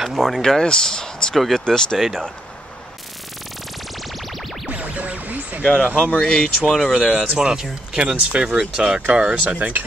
Good morning, guys. Let's go get this day done. Got a Hummer H1 over there. That's one of Kennan's favorite uh, cars, I think.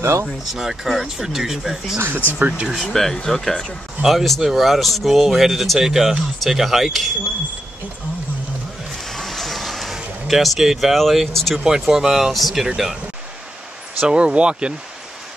No? It's not a car, it's for douchebags. It's for douchebags. Okay. Obviously, we're out of school. We headed to take a take a hike. Cascade Valley. It's 2.4 miles. Get her done. So we're walking.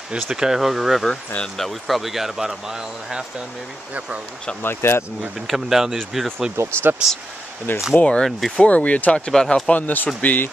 There's the Cuyahoga River, and uh, we've probably got about a mile and a half done, maybe Yeah, probably. something like that. And we've been coming down these beautifully built steps, and there's more. And before we had talked about how fun this would be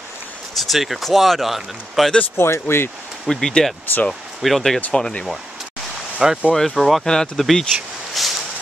to take a quad on, and by this point we we'd be dead, so we don't think it's fun anymore. All right, boys, we're walking out to the beach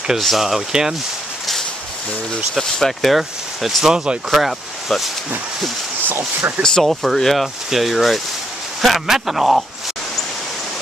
because uh, we can. There, there's steps back there. It smells like crap, but Sulfur. sulfur. Yeah, yeah, you're right. Methanol.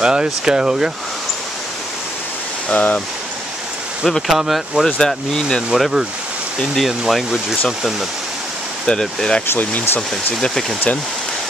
Well, here's Cuyahoga. Um, leave a comment. What does that mean in whatever Indian language or something that that it, it actually means something significant in?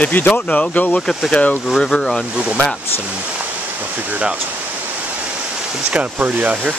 If you don't know, go look at the Cuyahoga River on Google Maps and you'll figure it out. It's kind of pretty out here.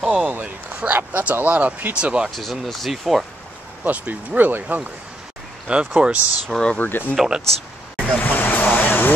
Holy crap, that's a lot of pizza boxes in this Z4. Must be really hungry. Of course, we're over getting donuts.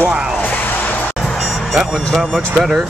Wow. That one's not much better.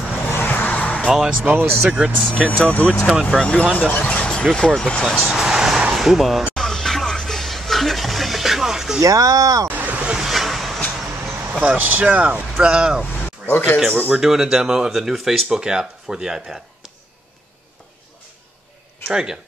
All I smell is cigarettes. Can't tell who it's coming from. New Honda. New Accord looks nice. Puma. Yeah. For sure, bro. Okay. Okay, we're, we're doing a demo of the new Facebook app for the iPad. Try again.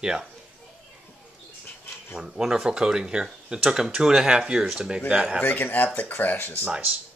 Yeah. Won- Wonderful coding here. It took them two and a half years to make that happen. Make an app that crashes. Nice.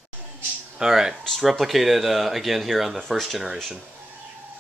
All right, just replicate it uh, again here on the first generation.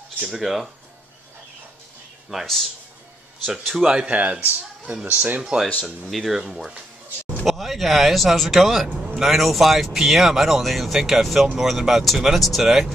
Let's give it a go. Nice. So two iPads in the same place and neither of them work. Well, hi guys, how's it going? 9:05 p.m. I don't even think I've filmed more than about two minutes today.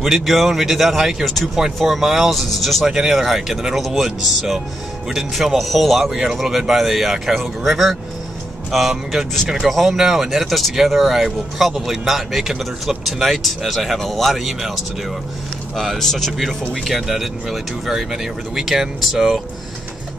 We did go and we did that hike. It was 2.4 miles. It's just like any other hike in the middle of the woods. So we didn't film a whole lot. We got a little bit by the uh, Cuyahoga River. Um, I'm just going to go home now and edit this together. I will probably not make another clip tonight as I have a lot of emails to do. Uh, it was such a beautiful weekend. I didn't really do very many over the weekend, so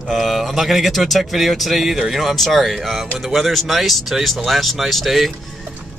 uh, I'm not going to get to a tech video today either. You know, I'm sorry. Uh, when the weather's nice, today's the last nice day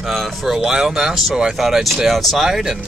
uh, for a while now, so I thought I'd stay outside and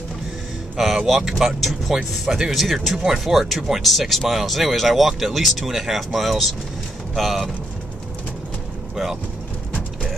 uh, walk about 2. Point, I think it was either 2.4 or 2.6 miles. Anyways, I walked at least two and a half miles. Um, well,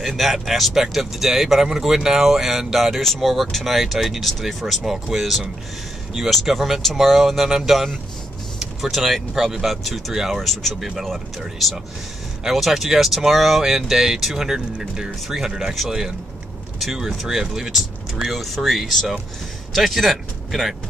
in that aspect of the day. But I'm going to go in now and uh, do some more work tonight. I need to study for a small quiz on U.S. government tomorrow, and then I'm done for tonight in probably about two, three hours, which will be about 11:30. So I will talk to you guys tomorrow in day 200 or 300 actually, and two or three. I believe it's 303. So talk to you then. Good night.